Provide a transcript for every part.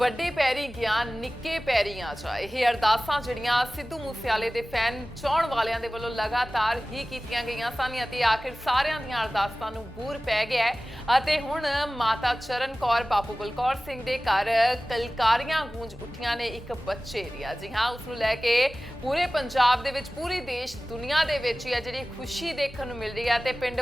ਵੱਡੇ ਪੈਰੀ ਗਿਆ, ਨਿੱਕੇ ਪੈਰੀਆਂ ਆ। ਜਾ ਇਹ ਅਰਦਾਸਾਂ ਜਿਹੜੀਆਂ ਸਿੱਧੂ ਮੂਸੇਵਾਲੇ ਦੇ ਫੈਨ ਚਾਹਣ ਵਾਲਿਆਂ ਦੇ ਵੱਲੋਂ ਲਗਾਤਾਰ ਹੀ ਕੀਤੀਆਂ ਗਈਆਂ ਸਨ ਅਤੇ ਆਖਿਰ ਸਾਰਿਆਂ ਦੀਆਂ ਅਰਦਾਸਾਂ ਨੂੰ ਬੂਰ ਪੈ ਗਿਆ ਅਤੇ ਹੁਣ ਮਾਤਾ ਚਰਨ ਕੌਰ, ਬਾਪੂ ਬਲਕੌਰ ਸਿੰਘ ਦੇ ਘਰ ਕਲਕਾਰੀਆਂ ਗੂੰਜ ਉੱਠੀਆਂ ਨੇ ਇੱਕ ਬੱਚੇ ਦੀਆਂ। ਜੀ ਹਾਂ, ਉਸ ਨੂੰ ਲੈ ਕੇ ਪੂਰੇ ਪੰਜਾਬ ਦੇ ਵਿੱਚ, ਪੂਰੀ ਦੇਸ਼ ਦੁਨੀਆ ਦੇ ਵਿੱਚ ਹੀ ਆ ਜਿਹੜੀ ਖੁਸ਼ੀ ਦੇਖਣ ਨੂੰ ਮਿਲ ਰਹੀ ਹੈ ਤੇ ਪਿੰਡ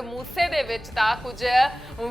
ਮੂਸੇ ਦੇ ਵਿੱਚ ਤਾਂ ਕੁਝ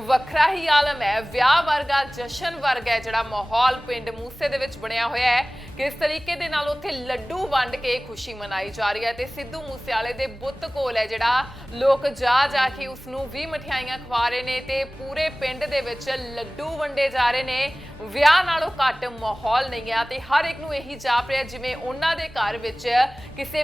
ਵੱਖਰਾ ਹੀ ਆਲਮ ਹੈ। ਵਿਆਹ ਵਰਗਾ, ਜਸ਼ਨ ਵਰਗਾ ਹੈ ਜਿਹੜਾ ਮਾਹੌਲ ਪਿੰਡ ਮੂਸੇ ਦੇ ਵਿੱਚ ਬਣਿਆ ਹੋਇਆ ਹੈ। ਕਿਸ ਤਰੀਕੇ ਦੇ ਨਾਲ ਉੱਥੇ ਲੱਡੂ ਵੰਡ ਕੇ ਖੁਸ਼ੀ ਮਨਾਈ ਜਾ ਰਹੀ ਹੈ ਤੇ ਸਿੱਧੂ ਮੂਸੇਵਾਲੇ ਦੇ ਬੁੱਤ ਕੋਲ ਹੈ ਜਿਹੜਾ ਲੋਕ ਜਾ ਜਾ ਕੇ ਉਸ ਨੂੰ ਵੀ ਮਠਿਆਈਆਂ ਖਵਾ ਰਹੇ ਨੇ ਤੇ ਪੂਰੇ ਪਿੰਡ ਦੇ ਵਿੱਚ ਲੱਡੂ ਵੰਡੇ ਜਾ ਰਹੇ ਨੇ। ਵਿਆਹ ਨਾਲੋਂ ਘੱਟ ਮਾਹੌਲ ਨਹੀਂ ਆ ਤੇ ਹਰ ਇੱਕ ਨੂੰ ਇਹੀ ਜਾਪ ਰਿਹਾ ਜਿਵੇਂ ਉਹਨਾਂ ਦੇ ਘਰ ਵਿੱਚ ਕਿਸੇ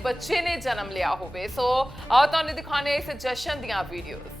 ਬੱਚੇ ਨੇ ਜਨਮ ਲਿਆ ਹੋਵੇ। ਸੋ ਆਓ ਤੁਹਾਨੂੰ ਦਿਖਾਣੇ ਇਸ ਜਸ਼ਨ ਦੀਆਂ ਵੀਡੀਓਜ਼